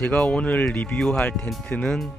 제가 오늘 리뷰할 텐트는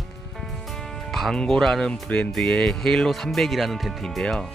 방고라는 브랜드의 헤일로 300이라는 텐트인데요.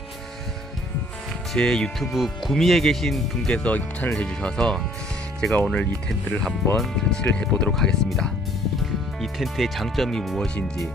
제 유튜브 구미에 계신 분께서 협찬을 해주셔서 제가 오늘 이 텐트를 한번 설치를 해보도록 하겠습니다. 이 텐트의 장점이 무엇인지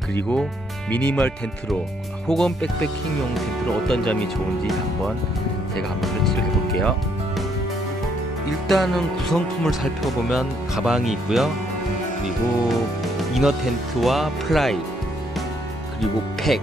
그리고 미니멀 텐트로 혹은 백패킹용 텐트로 어떤 점이 좋은지 한번 제가 한번 설치를 해볼게요. 일단은 구성품을 살펴보면 가방이 있고요. 그리고 inner 텐트와 플라이 그리고 팩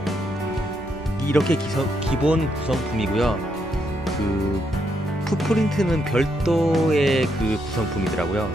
이렇게 기성, 기본 구성품이고요. 그 footprint는 별도의 그 구성품이더라고요.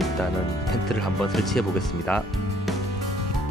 일단은 텐트를 한번 설치해 보겠습니다.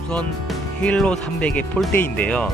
우선 헤일로 300의 폴대인데요.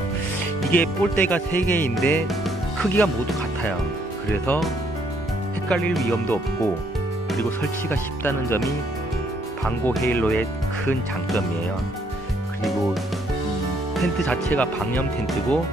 이게 폴대가 3개인데 크기가 모두 같아요. 그래서 헷갈릴 위험도 없고 그리고 설치가 쉽다는 점이 방고 헤일로의 큰 장점이에요. 그리고 텐트 자체가 방염 텐트고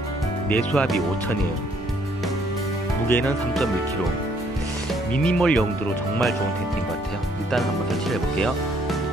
내수압이 5천이에요. 무게는 3.1kg. 미니멀 용도로 정말 좋은 텐트인 것 같아요. 일단 한번 설치를 해볼게요.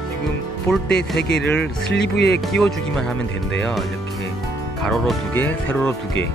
지금 볼대 3개를 슬리브에 끼워주기만 하면 되는데요. 이렇게 가로로 2개, 세로로 2개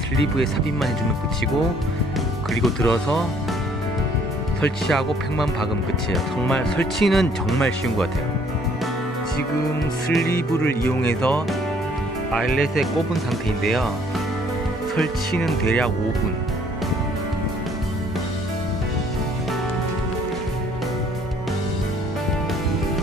슬리브에 삽입만 해주면 끝이고 그리고 들어서 설치하고 팩만 박으면 끝이에요. 정말 설치는 정말 쉬운 것 같아요. 지금 슬리브를 이용해서 아일렛에 꼽은 상태인데요. 설치는 대략 5분.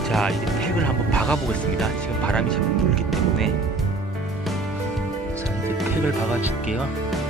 자, 이제 팩을 한번 박아 보겠습니다. 지금 바람이 자꾸 불기 때문에. 자, 이제 팩을 박아 줄게요.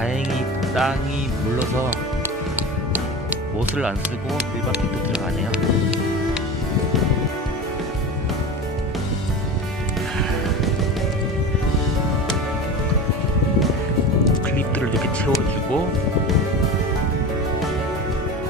다행히 땅이 물러서 못을 안 쓰고 일반 팩도 들어가네요. 클립들을 이렇게 채워주고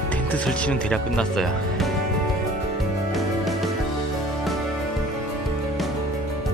텐트 설치는 대략 끝났어요.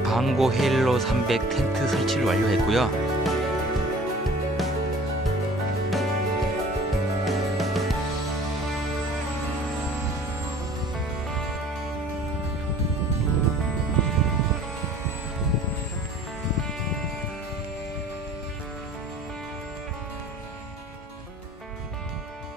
방고 헬로 300 텐트 설치를 완료했고요.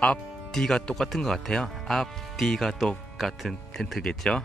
앞뒤가 똑같은 것 같아요. 앞뒤가 똑같은 텐트겠죠.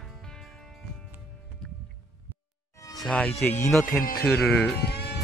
자, 이제 이너 텐트를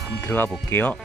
한번 들어가 볼게요.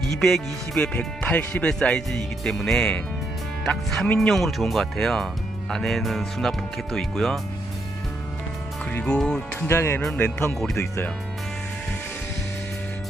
220에 180의 사이즈이기 때문에 딱 3인용으로 좋은 것 같아요. 안에는 수납 포켓도 있고요. 그리고 천장에는 랜턴 고리도 있어요.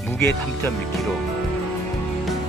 무게 3.1kg.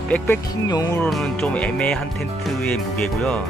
백패킹용으로는 좀 애매한 텐트의 무게고요.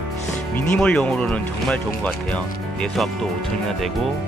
미니멀용으로는 정말 좋은 것 같아요. 내수압도 5천이나 되고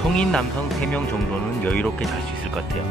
성인 남성 3명 정도는 여유롭게 잘 수 있을 것 같아요.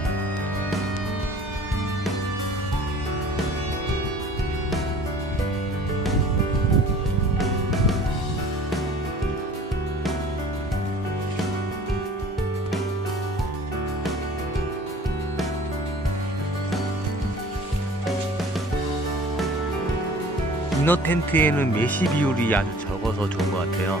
이너 텐트에는 메시 비율이 아주 적어서 좋은 것 같아요.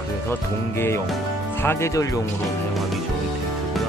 그래서 동계용, 사계절용으로 사용하기 좋은 텐트고요.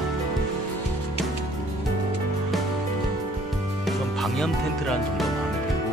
우선 방염 텐트라는 점도 마음에 들고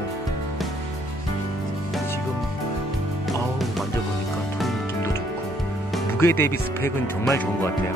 지금 아우 만져보니까 톤 느낌도 좋고 무게 대비 스펙은 정말 좋은 것 같아요.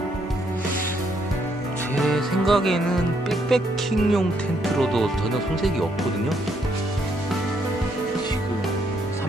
제 생각에는 백패킹용 텐트로도 전혀 손색이 없거든요.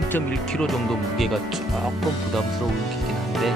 지금 3.1kg 정도 무게가 조금 부담스러운 기긴 한데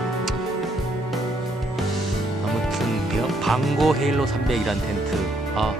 아무튼 방고 헤일로 300이란 텐트 아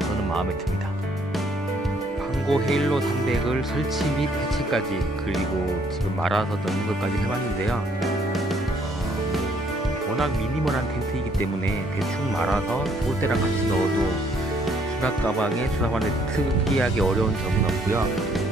저는 마음에 듭니다. 방고 헤일로 300을 설치 및 해체까지 그리고 지금 말아서 넣는 것까지 해봤는데요. 워낙 미니멀한 텐트이기 때문에 대충 말아서 볼대랑 같이 넣어도 수납 가방에 수납하는데 특이하게 어려운 점은 없고요.